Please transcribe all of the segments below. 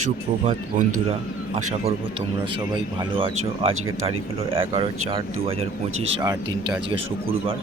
সুপ্রভাত বন্ধুরা, আশা করব তোমরা সবাই ভালো আছো। আজকে তারিখ হলো এগারো চার দু হাজার পঁচিশ, আর দিনটা আজকে শুক্রবার।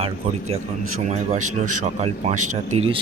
আর ঘড়িতে এখন সময় বাসলো সকাল পাঁচটা তিরিশ।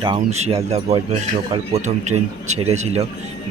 ডাউন শিয়ালদা বজবজ লোকাল প্রথম ট্রেন ছেড়েছিল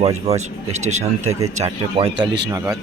বজবজ স্টেশন থেকে চারটে পঁয়তাল্লিশ নাগাদ।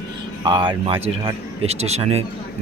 আর মাঝেরহাট স্টেশনে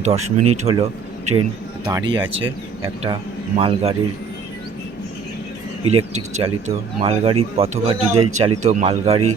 দশ মিনিট হলো ট্রেন দাঁড়িয়ে আছে একটা মালগাড়ির ইলেকট্রিক চালিত মালগাড়ি অথবা ডিজেল চালিত মালগাড়ি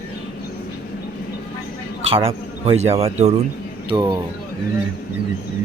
খারাপ হয়ে যাওয়ার দরুন তো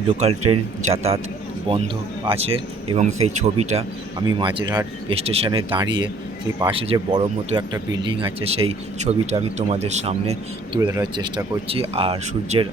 লোকাল ট্রেন যাতায়াত বন্ধ আছে এবং সেই ছবিটা আমি মাঝেরহাট স্টেশনে দাঁড়িয়ে সেই পাশে যে বড় মতো একটা বিল্ডিং আছে সেই ছবিটা আমি তোমাদের সামনে তুলে ধরার চেষ্টা করছি। আর সূর্যের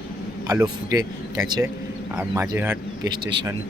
আলো ফুটে গেছে। আর মাঝেরহাট স্টেশন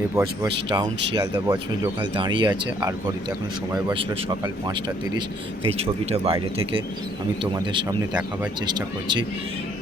এ বজবজ টাউন শিয়ালদা বজবজ লোকাল দাঁড়িয়ে আছে। আর ঘড়িতে এখন সময় বসল সকাল পাঁচটা তিরিশ। সেই ছবিটা বাইরে থেকে আমি তোমাদের সামনে দেখাবার চেষ্টা করছি।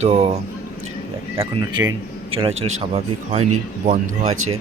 তো এখনও ট্রেন চলাচল স্বাভাবিক হয়নি, বন্ধ আছে।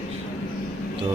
তো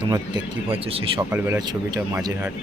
তোমরা দেখতেই পাচ্ছ সেই সকালবেলার ছবিটা, মাঝেরহাট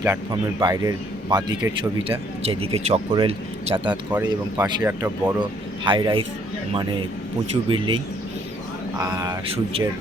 প্ল্যাটফর্মের বাইরের বাঁদিকের ছবিটা, যেদিকে চক্করেল যাতায়াত করে এবং পাশে একটা বড় হাই রাইজ মানে উঁচু বিল্ডিং আর সূর্যের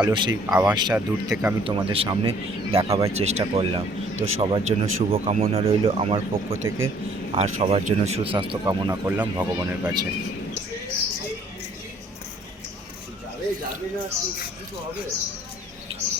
আলো সেই আওয়াজটা দূর থেকে আমি তোমাদের সামনে দেখাবার চেষ্টা করলাম। তো সবার জন্য শুভকামনা রইল আমার পক্ষ থেকে আর সবার জন্য সুস্বাস্থ্য কামনা করলাম ভগবানের কাছে।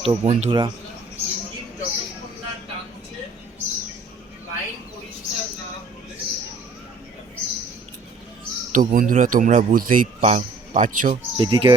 তো বন্ধুরা তো বন্ধুরা তোমরা বুঝতেই পারছ? এদিকে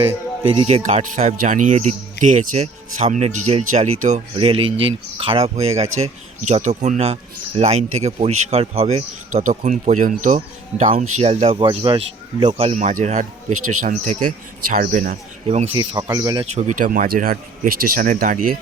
এদিকে গার্ড সাহেব জানিয়ে দিয়েছে, সামনে ডিজেল চালিত রেল ইঞ্জিন খারাপ হয়ে গেছে, যতক্ষণ না লাইন থেকে পরিষ্কার হবে ততক্ষণ পর্যন্ত down Sealdah Budge Budge local Majerhat station থেকে ছাড়বে না। এবং সেই সকালবেলার ছবিটা মাঝেরহাট স্টেশনে দাঁড়িয়ে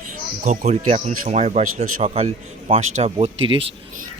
ঘড়িতে এখন সময় বাঁচলো সকাল পাঁচটা বত্রিশ।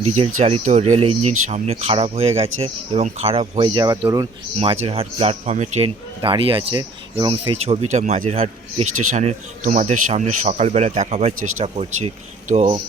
ডিজেল চালিত রেল ইঞ্জিন সামনে খারাপ হয়ে গেছে এবং খারাপ হয়ে যাওয়ার দরুন মাঝেরহাট প্ল্যাটফর্মে ট্রেন দাঁড়িয়ে আছে এবং সেই ছবিটা মাঝেরহাট স্টেশনের তোমাদের সামনে সকালবেলা দেখাবার চেষ্টা করছি। তো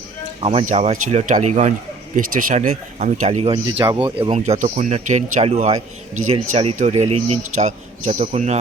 আমার যাওয়ার ছিল টালিগঞ্জ স্টেশনে আমি টালিগঞ্জে যাব এবং যতক্ষণ না ট্রেন চালু হয় ডিজেল চালিত রেল ইঞ্জিন যতক্ষণ না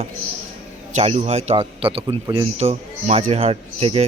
চালু হয় ততক্ষণ পর্যন্ত মাঝেরহাট থেকে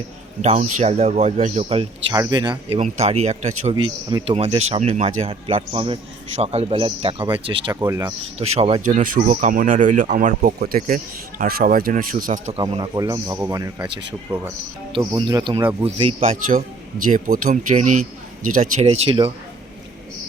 ডাউন শিয়ালদা বজবাজ লোকাল ছাড়বে না এবং তারই একটা ছবি আমি তোমাদের সামনে মাঝেরহাট প্ল্যাটফর্মে সকালবেলা দেখাবার চেষ্টা করলাম। তো সবার জন্য শুভ কামনা রইল আমার পক্ষ থেকে আর সবার জন্য সুস্বাস্থ্য কামনা করলাম ভগবানের কাছে সুপ্রভাত। তো বন্ধুরা তোমরা বুঝতেই পারছ যে প্রথম ট্রেনই যেটা ছেড়েছিল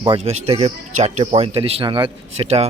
বজবাস থেকে চারটে পঁয়তাল্লিশ নাগাদ, সেটা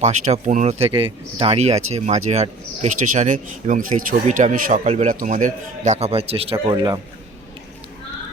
পাঁচটা পনেরো থেকে দাঁড়িয়ে আছে মাঝেরহাট স্টেশনে এবং সেই ছবিটা আমি সকালবেলা তোমাদের দেখাবার চেষ্টা করলাম।